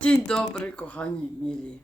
Dzień dobry, kochani mili.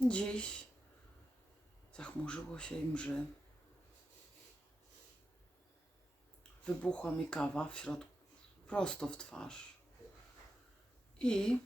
Dziś zachmurzyło się i mrzy. Wybuchła mi kawa w środku, prosto w twarz. I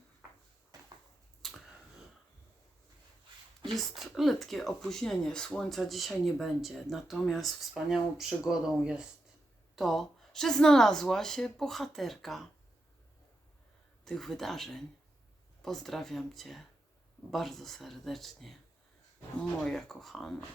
jest letkie opóźnienie. Słońca dzisiaj nie będzie. Natomiast wspaniałą przygodą jest to, że znalazła się bohaterka tych wydarzeń. Pozdrawiam Cię bardzo serdecznie, moja kochana.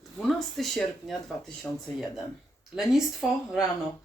12 sierpnia 2001. Lenistwo rano.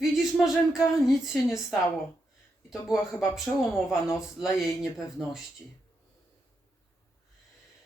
Widzisz, Marzenka, nic się nie stało. I to była chyba przełomowa noc dla jej niepewności.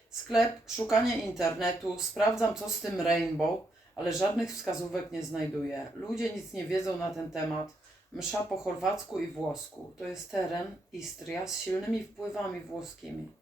Sklep, szukanie internetu, sprawdzam co z tym Rainbow, ale żadnych wskazówek nie znajduję. Ludzie nic nie wiedzą na ten temat. Msza po chorwacku i włosku. To jest teren Istria z silnymi wpływami włoskimi.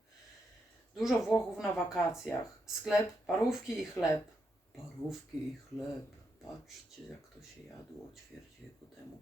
Dużo Włochów na wakacjach. Sklep, parówki i chleb. Parówki i chleb. Patrzcie, jak to się jadło ćwierć wieku temu.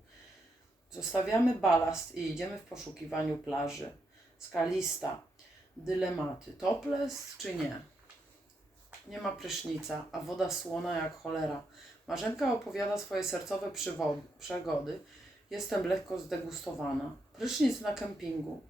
Zostawiamy balast i idziemy w poszukiwaniu plaży. Skalista. Dylematy. Topless czy nie? Nie ma prysznica, a woda słona jak cholera. Marzenka opowiada swoje sercowe przygody. Jestem lekko zdegustowana. Prysznic na kempingu.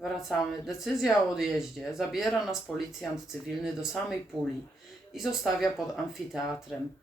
Wracamy. Decyzja o odjeździe. Zabiera nas policjant cywilny do samej puli i zostawia pod amfiteatrem.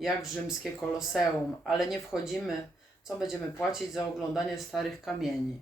Jak rzymskie koloseum, ale nie wchodzimy, co będziemy płacić za oglądanie starych kamieni.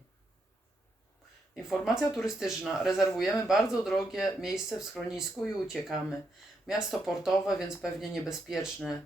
Informacja turystyczna. Rezerwujemy bardzo drogie miejsce w schronisku i uciekamy. Miasto portowe, więc pewnie niebezpieczne.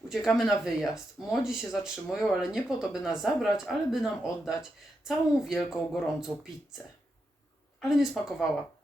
Uciekamy na wyjazd. Młodzi się zatrzymują, ale nie po to, by nas zabrać, ale by nam oddać całą wielką, gorącą pizzę. Ale nie smakowała.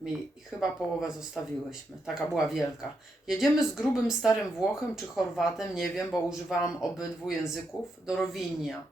Mi chyba połowę zostawiłyśmy. Taka była wielka. Jedziemy z grubym starym Włochem czy Chorwatem, nie wiem, bo używałam obydwu języków, do Rowinia.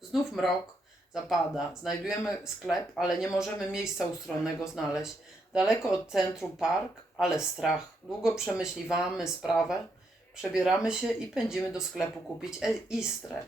Znów mrok, zapada. Znajdujemy sklep, ale nie możemy miejsca ustronnego znaleźć. Daleko od centrum park, ale strach. Długo przemyśliwamy sprawę, przebieramy się i pędzimy do sklepu kupić e- istrę.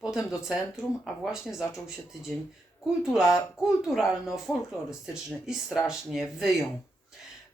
Potem do centrum, a właśnie zaczął się tydzień kultura- kulturalno-folklorystyczny i strasznie wyją.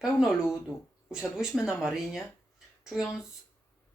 Pełno ludu. Usiadłyśmy na marinie, czując,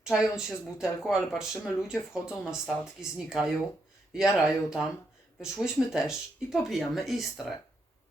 czając się z butelką, ale patrzymy, ludzie wchodzą na statki, znikają, jarają tam. Wyszłyśmy też i popijamy istrę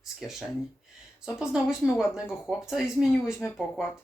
z kieszeni. Zapoznałyśmy ładnego chłopca i zmieniłyśmy pokład.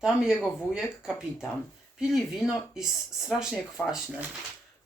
Tam jego wujek, kapitan. Pili wino i strasznie kwaśne.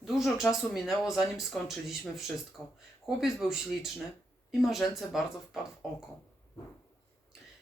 Dużo czasu minęło, zanim skończyliśmy wszystko. Chłopiec był śliczny i marzence bardzo wpadł w oko.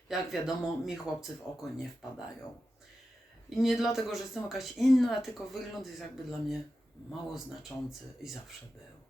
Jak wiadomo, mi chłopcy w oko nie wpadają. I nie dlatego, że jestem jakaś inna, tylko wygląd jest jakby dla mnie mało znaczący i zawsze był.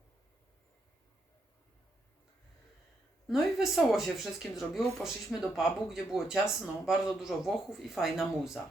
No i wesoło się wszystkim zrobiło. Poszliśmy do pubu, gdzie było ciasno, bardzo dużo Włochów i fajna muza.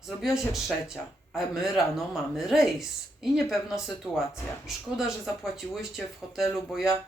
Zrobiła się trzecia, a my rano mamy rejs i niepewna sytuacja. Szkoda, że zapłaciłyście w hotelu, bo ja.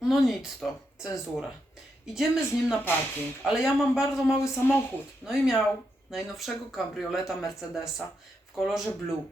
No nic to, cenzura. Idziemy z nim na parking, ale ja mam bardzo mały samochód. No i miał najnowszego kabrioleta Mercedesa w kolorze blue.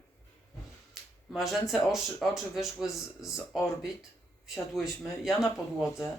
Marzence oczy, oczy wyszły z, z orbit. Wsiadłyśmy. Ja na podłodze.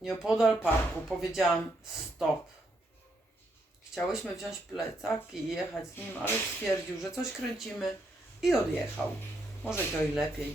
Nieopodal parku powiedziałam stop. Chciałyśmy wziąć plecak i jechać z nim, ale stwierdził, że coś kręcimy i odjechał. Może to i lepiej.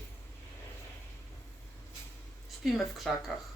Śpimy w krzakach.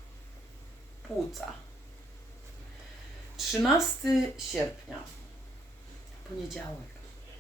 Płuca. 13 sierpnia. Poniedziałek.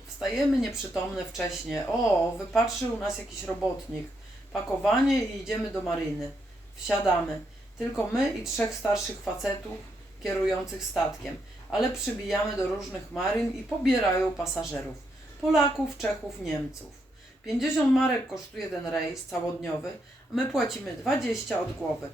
Wstajemy nieprzytomne wcześnie. O, wypatrzył nas jakiś robotnik. Pakowanie i idziemy do maryny. Wsiadamy. Tylko my i trzech starszych facetów kierujących statkiem. Ale przybijamy do różnych maryn i pobierają pasażerów. Polaków, Czechów, Niemców. 50 marek kosztuje ten rejs całodniowy, a my płacimy 20 od głowy.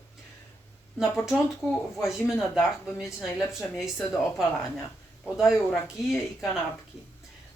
Na początku włazimy na dach, by mieć najlepsze miejsce do opalania. Podają rakije i kanapki.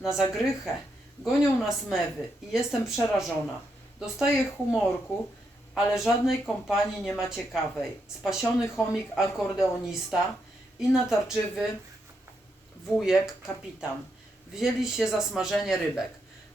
Na zagrychę gonią nas mewy i jestem przerażona. Dostaję humorku, ale żadnej kompanii nie ma ciekawej. Spasiony chomik akordeonista i natarczywy wujek kapitan. wzięli się za smażenie rybek,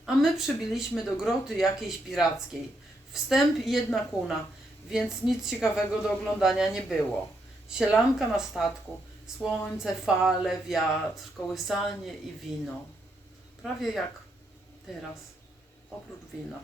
a my przybiliśmy do groty jakiejś pirackiej. Wstęp jedna kuna, więc nic ciekawego do oglądania nie było. Sielanka na statku, słońce, fale, wiatr, kołysanie i wino. Prawie jak teraz, oprócz wina.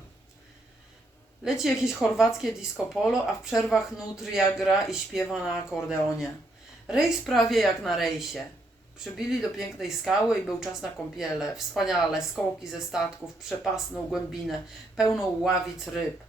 Leci jakieś chorwackie disco polo, a w przerwach Nutria gra i śpiewa na akordeonie. Rejs prawie jak na rejsie. Przybili do pięknej skały i był czas na kąpiele. Wspaniale, skoki ze statków, przepasną głębinę, pełną ławic ryb.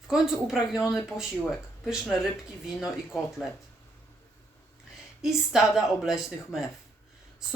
W końcu upragniony posiłek, pyszne rybki, wino i kotlet. I stada obleśnych mew.